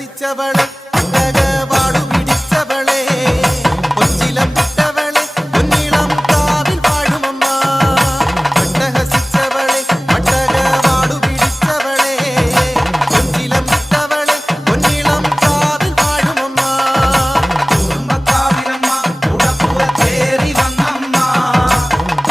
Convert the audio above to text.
രസിച്ചവളെ